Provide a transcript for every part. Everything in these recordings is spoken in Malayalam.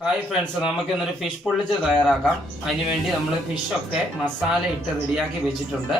ഹായ് ഫ്രണ്ട്സ് നമുക്ക് ഇന്നൊരു ഫിഷ് പൊള്ളിച്ച് തയ്യാറാക്കാം. അതിനുവേണ്ടി നമ്മൾ ഒക്കെ മസാല ഇട്ട് റെഡിയാക്കി വെച്ചിട്ടുണ്ട്.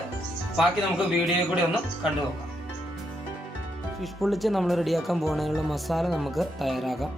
ബാക്കി നമുക്ക് വീഡിയോ കൂടി ഒന്ന് കണ്ടു നോക്കാം. ഫിഷ് പൊള്ളിച്ച് നമ്മൾ റെഡിയാക്കാൻ പോകുന്നതിനുള്ള മസാല നമുക്ക് തയ്യാറാക്കാം.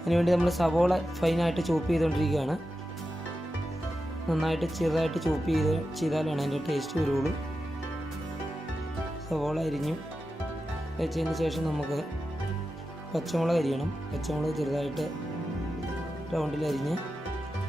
അതിനുവേണ്ടി നമ്മൾ സവോള ഫൈനായിട്ട് ചോപ്പ് ചെയ്തുകൊണ്ടിരിക്കുകയാണ് നന്നായിട്ട് ചെറുതായിട്ട് ചോപ്പ് ചെയ്ത് ചെയ്താലാണ് അതിന്റെ ടേസ്റ്റ് വരുള്ളൂ. സവോള അരിഞ്ഞു വെച്ചതിന് ശേഷം നമുക്ക് പച്ചമുളക് അരിയണം. പച്ചമുളക് ചെറുതായിട്ട് റൗണ്ടിൽ അരിഞ്ഞ്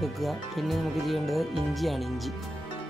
വെക്കുക. പിന്നെ നമുക്ക് ചെയ്യേണ്ടത് ഇഞ്ചിയാണ് ഇഞ്ചി.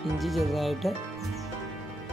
ഇഞ്ചി ചെറുതായിട്ട്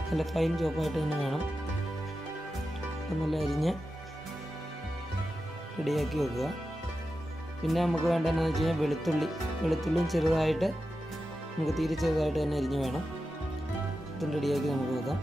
നല്ല ഫൈൻ ചോപ്പായിട്ട് തന്നെ വേണം. അപ്പം നല്ല അരിഞ്ഞ് റെഡിയാക്കി വെക്കുക. പിന്നെ നമുക്ക് വേണ്ടതെന്ന് വെച്ച് കഴിഞ്ഞാൽ വെളുത്തുള്ളി. വെളുത്തുള്ളിയും ചെറുതായിട്ട് നമുക്ക് തീരെ ചെറുതായിട്ട് തന്നെ അരിഞ്ഞ് വേണം. ഇതും റെഡിയാക്കി നമുക്ക് വെക്കാം.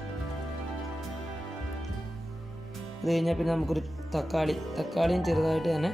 അത് കഴിഞ്ഞാൽ പിന്നെ നമുക്കൊരു തക്കാളി. തക്കാളിയും ചെറുതായിട്ട് തന്നെ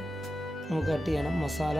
നമുക്ക് കട്ട് ചെയ്യണം. മസാല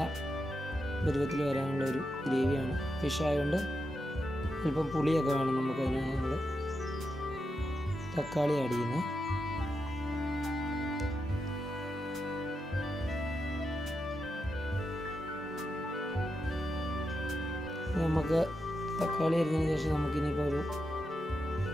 പരുവത്തിൽ വരാനുള്ള ഒരു ഗ്രേവിയാണ്. ഫിഷ് ആയതുകൊണ്ട് അല്പം പുളിയൊക്കെ വേണം നമുക്ക് അതിനാണ് നമ്മൾ തക്കാളി ആഡ് ചെയ്യുന്നത് നമുക്ക് തക്കാളി അരിഞ്ഞതിന് ശേഷം നമുക്കിനിയിപ്പോൾ ഒരു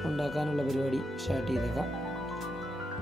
ഉണ്ടാക്കാനുള്ള പരിപാടി സ്റ്റാർട്ട് ചെയ്തേക്കാം.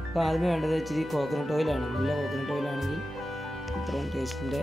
അപ്പോൾ ആദ്യമേ വേണ്ടത് ഇച്ചിരി കോക്കനട്ട് ഓയിലാണ് നല്ല കോക്കനട്ട് ഓയിലാണെങ്കിൽ ഇത്രയും ടേസ്റ്റിന്റെ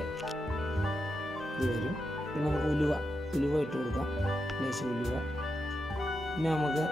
ഇത് വരും. പിന്നെ നമുക്ക് ഉലുവ ഉലുവ ഇട്ട് കൊടുക്കാം. ലേശം ഉലുവ. പിന്നെ നമുക്ക്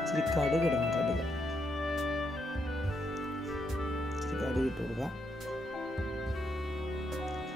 ഇച്ചിരി കടുക് കടുക്. കടുക് ഇട്ട് കൊടുക്കാം.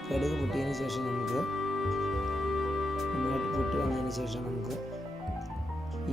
കടുക് പൊട്ടിയതിന് ശേഷം നമുക്ക് നന്നായിട്ട് പൊട്ടി വന്നതിന് ശേഷം നമുക്ക്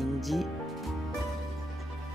ഇഞ്ചി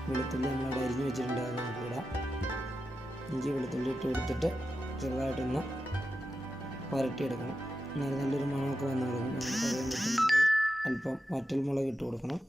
വെളുത്തുള്ളി നമ്മളവിടെ അരിഞ്ഞു വെച്ചിട്ടുണ്ട്. അത് നമുക്ക് ഇടാം ഇഞ്ചി വെളുത്തുള്ളി ഇട്ട് കൊടുത്തിട്ട് ചെറുതായിട്ടൊന്ന് വരട്ടിയെടുക്കണം എന്നാലും നല്ലൊരു മണമൊക്കെ വന്നു തുടങ്ങും നമുക്കറിയാൻ പറ്റുന്നത് അല്പം വറ്റൽമുളക് ഇട്ട് കൊടുക്കണം.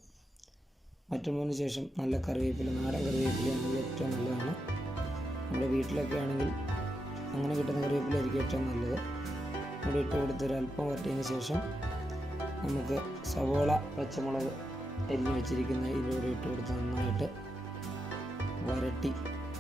വറ്റൽമുളകിന് ശേഷം നല്ല കറിവേപ്പില നാടൻ കറിവേപ്പില എന്നത് ഏറ്റവും നല്ലതാണ്. നമ്മുടെ വീട്ടിലൊക്കെ ആണെങ്കിൽ അങ്ങനെ കിട്ടുന്ന കറിവേപ്പില ആയിരിക്കും ഏറ്റവും നല്ലത്. ഇവിടെ ഇട്ട് കൊടുത്ത് ഒരു അല്പം വരട്ടിയതിന് ശേഷം നമുക്ക് സവോള പച്ചമുളക് അരിഞ്ഞ് വെച്ചിരിക്കുന്ന ഇതിലൂടെ ഇട്ട് കൊടുത്ത് നന്നായിട്ട് വരട്ടി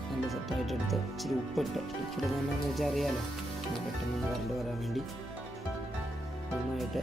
നല്ല സെറ്റായിട്ട് എടുത്ത് ഇച്ചിരി ഉപ്പിട്ട്. ഉപ്പിടുന്ന എന്താണെന്ന് വെച്ചാൽ അറിയാലോ. ഒന്ന് പെട്ടെന്ന് കറണ്ട് വരാൻ വേണ്ടി. നന്നായിട്ട്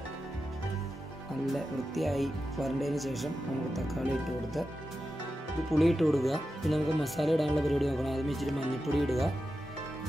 നല്ല വൃത്തിയായി വരണ്ടതിന് ശേഷം നമുക്ക് തക്കാളി ഇട്ട് കൊടുത്ത് പുളി ഇട്ട് കൊടുക്കുക. പിന്നെ നമുക്ക് മസാല ഇടാനുള്ള പരിപാടി നോക്കണം. ആദ്യം ഇച്ചിരി മഞ്ഞൾപ്പൊടി ഇടുക.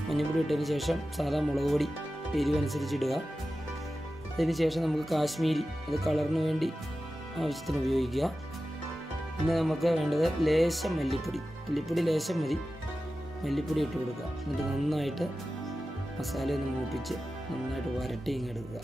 മഞ്ഞൾപ്പൊടി ഇട്ടതിന് ശേഷം സാധാ മുളക് പൊടി എരിവനുസരിച്ച് ഇടുക. അതിന് ശേഷം നമുക്ക് കാശ്മീരി അത് കളറിന് വേണ്ടി ആവശ്യത്തിന് ഉപയോഗിക്കുക. പിന്നെ നമുക്ക് വേണ്ടത് ലേശം മല്ലിപ്പൊടി. മല്ലിപ്പൊടി ലേശം മതി. മല്ലിപ്പൊടി ഇട്ട് കൊടുക്കുക. എന്നിട്ട് നന്നായിട്ട് മസാല ഒന്ന് മൂപ്പിച്ച് നന്നായിട്ട് വരട്ടി ഇങ്ങെടുക്കുക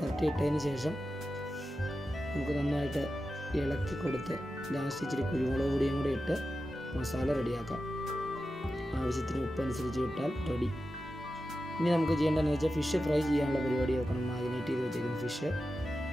വരട്ടിയിട്ടതിന് ശേഷം നമുക്ക് നന്നായിട്ട് ഇളക്കി കൊടുത്ത് ലാസ്റ്റ് ഇച്ചിരി കുരുമുളക് പൊടിയും കൂടി ഇട്ട് മസാല റെഡിയാക്കാം. ആവശ്യത്തിന് ഉപ്പ് അനുസരിച്ച് ഇട്ടാൽ റെഡി. ഇനി നമുക്ക് ചെയ്യേണ്ടതെന്ന് വെച്ചാൽ ഫിഷ് ഫ്രൈ ചെയ്യാനുള്ള പരിപാടി നോക്കണം മാഗ്നേറ്റ് ചെയ്ത് വെച്ചേക്കുന്ന ഫിഷ്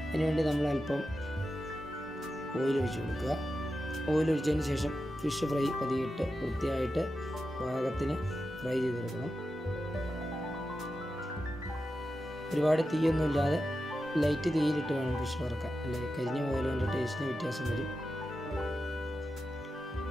അതിനുവേണ്ടി നമ്മൾ അല്പം ഓയിൽ ഒഴിച്ച് കൊടുക്കുക. ഓയിൽ ഒഴിച്ചതിന് ശേഷം ഫിഷ് ഫ്രൈ പതിയിട്ട് വൃത്തിയായിട്ട് പാകത്തിന് ഫ്രൈ ചെയ്തെടുക്കണം. ഒരുപാട് തീയൊന്നും ഇല്ലാതെ ലൈറ്റ് തീയിലിട്ട് വേണം ഫിഷ് വറക്കാൻ. അല്ലെങ്കിൽ കരിഞ്ഞ പോയാലും ടേസ്റ്റിന് വ്യത്യാസം വരും.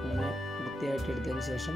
അങ്ങനെ വൃത്തിയായിട്ട് എടുത്തതിന് ശേഷം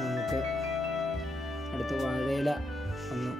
നമുക്ക് അടുത്ത വാഴയില ഒന്ന്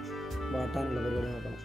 വാട്ടാനുള്ള പരിപാടി നോക്കണം.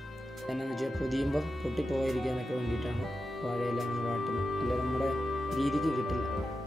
എന്നാന്ന് വെച്ചാൽ പൊതിയുമ്പോൾ പൊട്ടിപ്പോകാതിരിക്കാനൊക്കെ വേണ്ടിയിട്ടാണ് വാഴയില അങ്ങനെ വാട്ടുന്നത്. അല്ലെങ്കിൽ നമ്മുടെ രീതിക്ക് കിട്ടില്ല.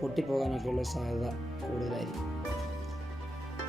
പൊട്ടിപ്പോകാനൊക്കെയുള്ള സാധ്യത കൂടുതലായിരിക്കും.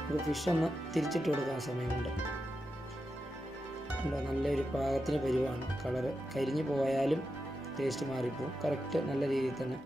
നമുക്ക് ഫിഷ് ഒന്ന് തിരിച്ചിട്ട് കൊടുക്കാൻ സമയമുണ്ട്. എന്താ നല്ലൊരു പാകത്തിന് പരുവാണ്. കളറ് കരിഞ്ഞു പോയാലും ടേസ്റ്റ് മാറിപ്പോവും. കറക്റ്റ് നല്ല രീതിയിൽ തന്നെ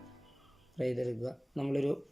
ഫ്രൈ ചെയ്തെടുക്കുക. നമ്മളൊരു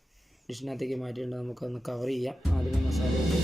ഡിഷിനകത്തേക്ക് മാറ്റിയിട്ട് നമുക്കൊന്ന് കവർ ചെയ്യാം. ആദ്യമേ മസാല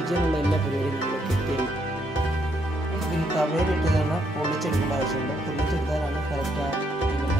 പൊള്ളിച്ചതിനുള്ള എല്ലാ പരിപാടിയും നമ്മൾ കിട്ടിയാൽ പിന്നെ തവയിലിട്ട് തന്നെ പൊള്ളിച്ചെടുക്കേണ്ട ആവശ്യമുണ്ട്. പൊള്ളിച്ചെടുത്താലാണ് കറക്റ്റ് എല്ലാം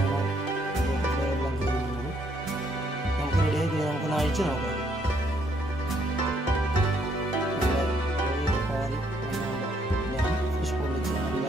നമുക്ക് റെഡിയാക്കി നമുക്കൊന്ന് അഴിച്ച് നോക്കാം.